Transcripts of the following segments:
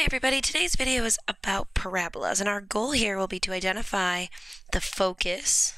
Hi everybody, today's video is about parabolas and our goal here will be to identify the focus,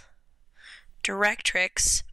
directrix,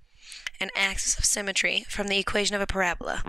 and axis of symmetry from the equation of a parabola,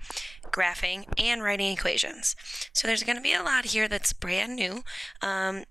graphing and writing equations. So there's going to be a lot here that's brand new, um,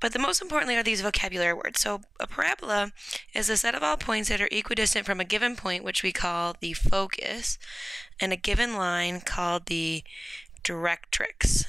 but the most importantly are these vocabulary words. So a parabola is a set of all points that are equidistant from a given point, which we call the focus, and a given line called the directrix.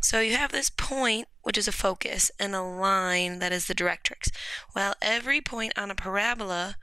So you have this point, which is a focus, and a line that is the directrix. Well, every point on a parabola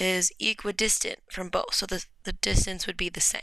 is equidistant from both, so the, the distance would be the same.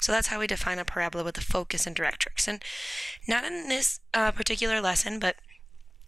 So that's how we define a parabola with a focus and directrix. And not in this uh, particular lesson, but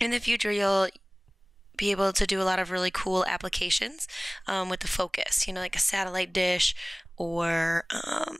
in the future you'll be able to do a lot of really cool applications um, with the focus, you know, like a satellite dish or um,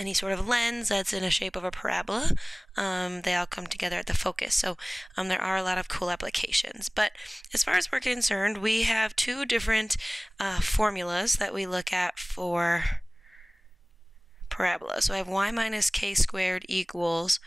any sort of lens that's in a shape of a parabola, um, they all come together at the focus. So um, there are a lot of cool applications. But as far as we're concerned, we have two different uh, formulas that we look at for parabola. So I have y minus k squared equals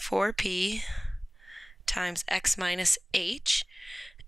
4p times x minus h.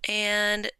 And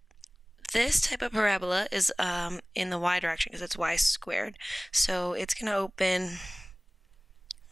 this type of parabola is um, in the y direction because it's y squared. So it's going to open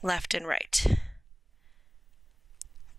left and right.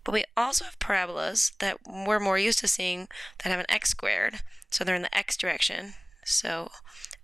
But we also have parabolas that we're more used to seeing that have an x squared, so they're in the x direction. So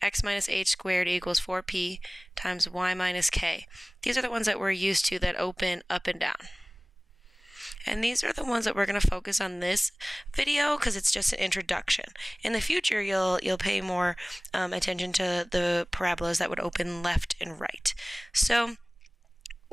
x minus h squared equals 4p times y minus k. These are the ones that we're used to that open up and down. And these are the ones that we're going to focus on this video because it's just an introduction. In the future, you'll you'll pay more um, attention to the parabolas that would open left and right. So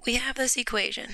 we have this equation.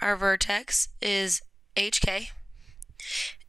Our vertex is hk,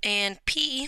and p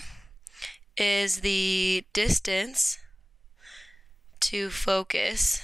is the distance to focus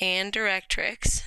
and directrix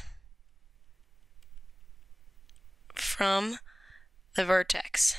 from the vertex.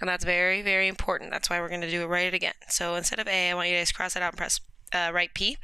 And that's very, very important. That's why we're going to do it right again. So instead of A, I want you guys to cross it out and press uh, write P.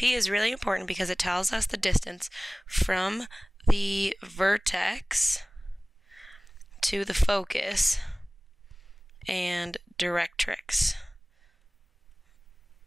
P is really important because it tells us the distance from the vertex to the focus and directrix.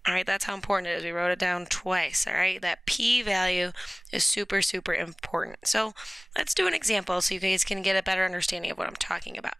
All right, that's how important it is. We wrote it down twice. All right, that p value is super, super important. So let's do an example so you guys can get a better understanding of what I'm talking about.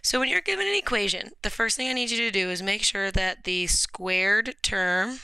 So when you're given an equation, the first thing I need you to do is make sure that the squared term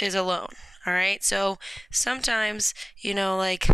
is alone. All right, so sometimes, you know, like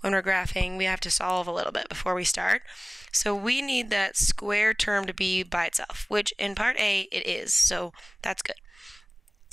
when we're graphing, we have to solve a little bit before we start. So we need that square term to be by itself, which in part A it is, so that's good.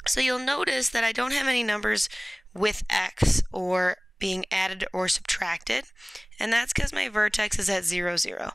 So you'll notice that I don't have any numbers with x or being added or subtracted, and that's because my vertex is at 0, 0,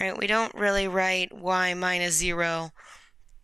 right? We don't really write y minus 0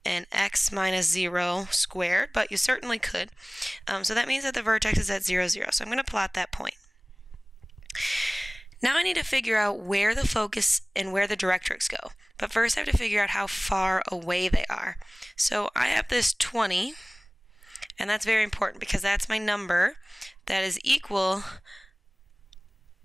and x minus 0 squared, but you certainly could. Um, so that means that the vertex is at 0, 0. So I'm going to plot that point. Now I need to figure out where the focus and where the directrix go. But first I have to figure out how far away they are. So I have this 20, and that's very important because that's my number that is equal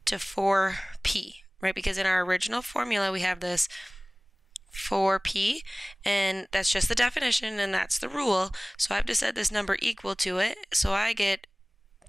to 4p, right? Because in our original formula we have this 4p, and that's just the definition, and that's the rule. So I've just set this number equal to it, so I get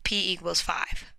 p equals 5.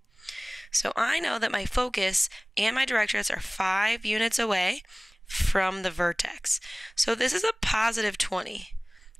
So I know that my focus and my directrix are 5 units away from the vertex. So this is a positive 20,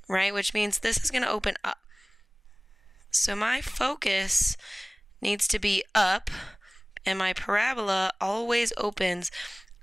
right? Which means this is going to open up. So my focus needs to be up, and my parabola always opens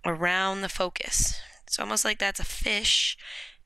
around the focus, it's almost like that's a fish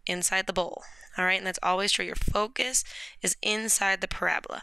inside the bowl. All right, and that's always true. Your focus is inside the parabola,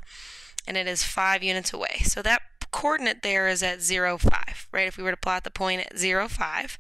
and it is five units away. So that coordinate there is at 0, 5, right? If we were to plot the point at 0, 5.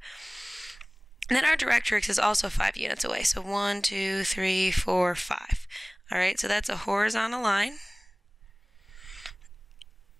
And then our directrix is also 5 units away. So 1, 2, 3, 4, 5. All right, so that's a horizontal line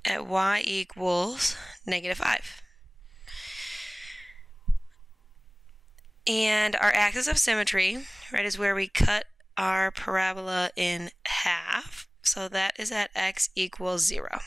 at y equals negative 5. And our axis of symmetry, right, is where we cut our parabola in half. So that is at x equals 0.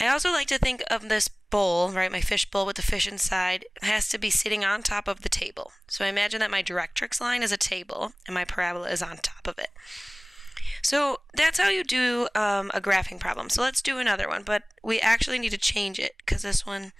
I also like to think of this bowl, right, my fish bowl with the fish inside, has to be sitting on top of the table. So I imagine that my directrix line is a table and my parabola is on top of it. So that's how you do um, a graphing problem. So let's do another one, but we actually need to change it because this one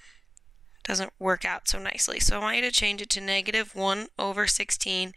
doesn't work out so nicely. So I want you to change it to negative 1 over 16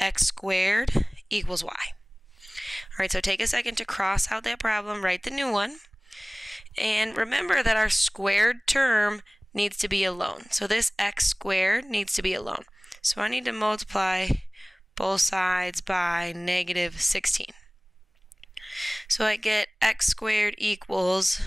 x squared equals y. All right, so take a second to cross out that problem, write the new one. And remember that our squared term needs to be alone. So this x squared needs to be alone. So I need to multiply both sides by negative 16. So I get x squared equals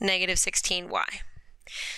negative 16y.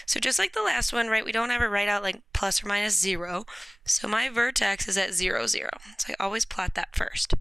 So just like the last one, right, we don't ever write out like plus or minus 0. So my vertex is at 0, 0. So I always plot that first.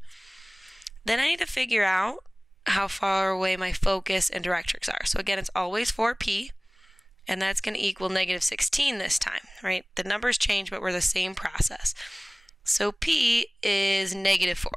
Then I need to figure out how far away my focus and directrix are. So again, it's always 4p, and that's going to equal negative 16 this time, right? The numbers change, but we're the same process. So p is negative 4.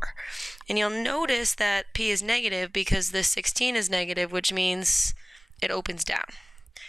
And you'll notice that p is negative because this 16 is negative, which means it opens down.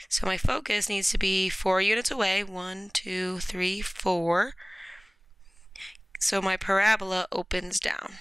So my focus needs to be 4 units away. 1, 2, 3, 4. So my parabola opens down.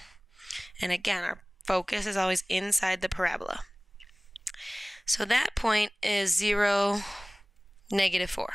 And again, our focus is always inside the parabola. So that point is 0, negative 4.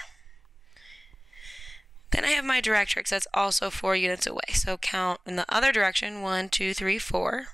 Then I have my directrix, that's also 4 units away. So count in the other direction, 1, 2, 3, 4.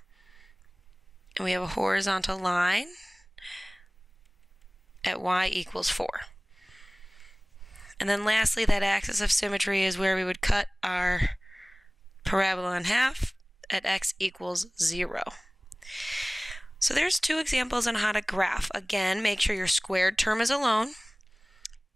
And we have a horizontal line at y equals 4. And then lastly, that axis of symmetry is where we would cut our parabola in half at x equals 0. So there's two examples on how to graph. Again, make sure your squared term is alone.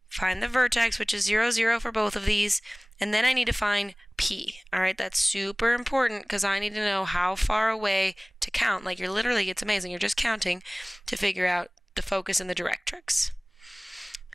Find the vertex, which is 0, 0 for both of these. And then I need to find P. All right, that's super important because I need to know how far away to count. Like you're literally, it's amazing. You're just counting to figure out the focus and the directrix.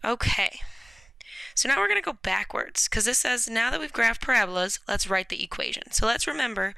Okay. So now we're going to go backwards because this says now that we've graphed parabolas, let's write the equation. So let's remember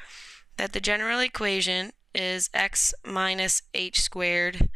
that the general equation is x minus h squared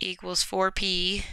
equals 4p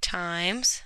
times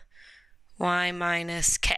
y minus k.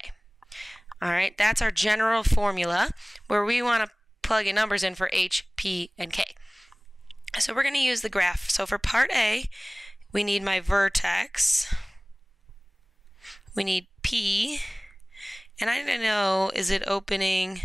All right, that's our general formula where we want to plug in numbers in for h, p, and k. So we're going to use the graph. So for part A, we need my vertex. We need p. And I need to know, is it opening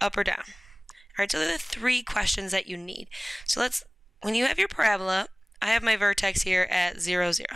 up or down? All right, so those are the three questions that you need. So let's, when you have your parabola, I have my vertex here at 0, 0.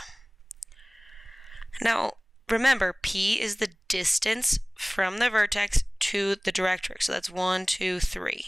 Now, remember, P is the distance from the vertex to the directrix. So that's 1, 2, 3.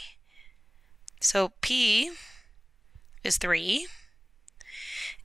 So P is 3.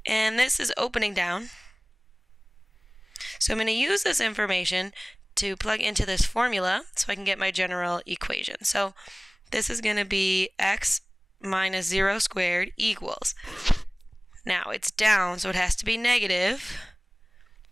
And this is opening down. So I'm going to use this information to plug into this formula so I can get my general equation. So this is going to be x minus 0 squared equals. Now it's down, so it has to be negative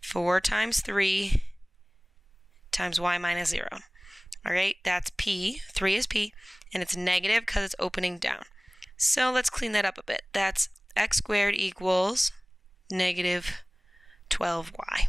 4 times 3 times y minus 0. All right, that's p. 3 is p, and it's negative because it's opening down. So let's clean that up a bit. That's x squared equals negative 12y.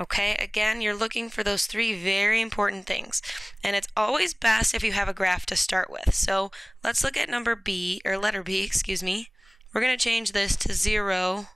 Okay, again, you're looking for those three very important things. And it's always best if you have a graph to start with. So let's look at number B, or letter B, excuse me. We're going to change this to 0,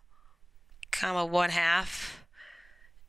comma 1 half,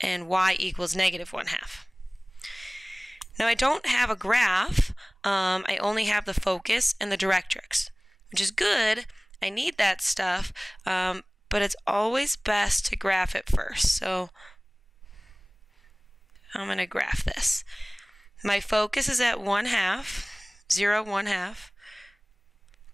and y equals negative 1 half. Now I don't have a graph, um, I only have the focus and the directrix, which is good. I need that stuff, um, but it's always best to graph it first. So I'm going to graph this. My focus is at 1 half, 0, 1 half,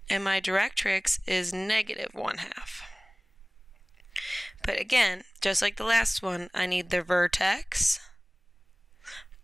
and my directrix is negative 1 half. But again, just like the last one, I need the vertex,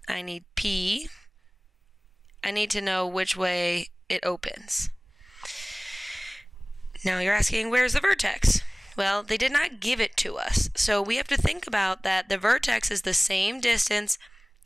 I need P, I need to know which way it opens. Now you're asking, where's the vertex? Well, they did not give it to us. So we have to think about that the vertex is the same distance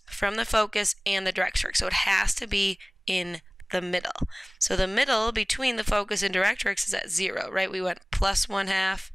from the focus and the directrix. So it has to be in the middle. So the middle between the focus and directrix is at zero, right? We went plus one half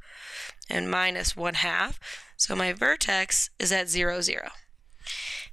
and minus one half. So my vertex is at zero, zero.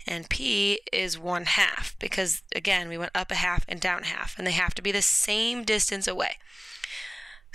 And P is one half because again, we went up a half and down half and they have to be the same distance away.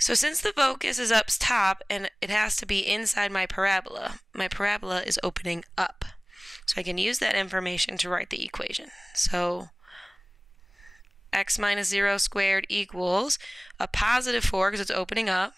So since the focus is up top and it has to be inside my parabola, my parabola is opening up. So I can use that information to write the equation. So x minus 0 squared equals a positive 4 because it's opening up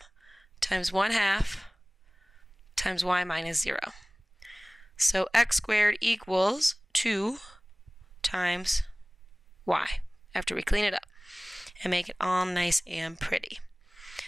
times 1 half times y minus 0. So x squared equals 2 times y after we clean it up and make it all nice and pretty.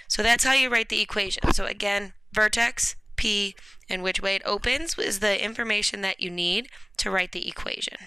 So that's how you write the equation. So again, vertex, P, and which way it opens is the information that you need to write the equation.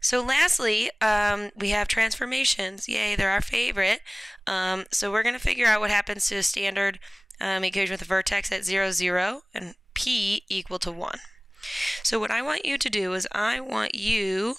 So lastly, um, we have transformations. Yay, they're our favorite. Um, so we're going to figure out what happens to a standard um, equation with a vertex at 0, 0 and p equal to 1. So what I want you to do is I want you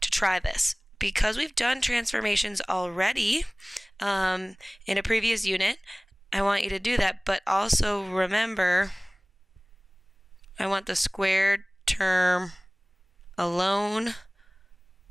to try this. Because we've done transformations already um, in a previous unit, I want you to do that, but also remember I want the squared term alone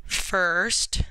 first.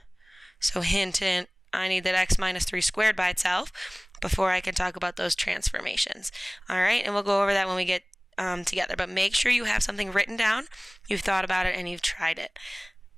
So hint, hint, I need that x minus 3 squared by itself before I can talk about those transformations. All right, and we'll go over that when we get um, together. But make sure you have something written down, you've thought about it, and you've tried it.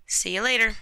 See you later.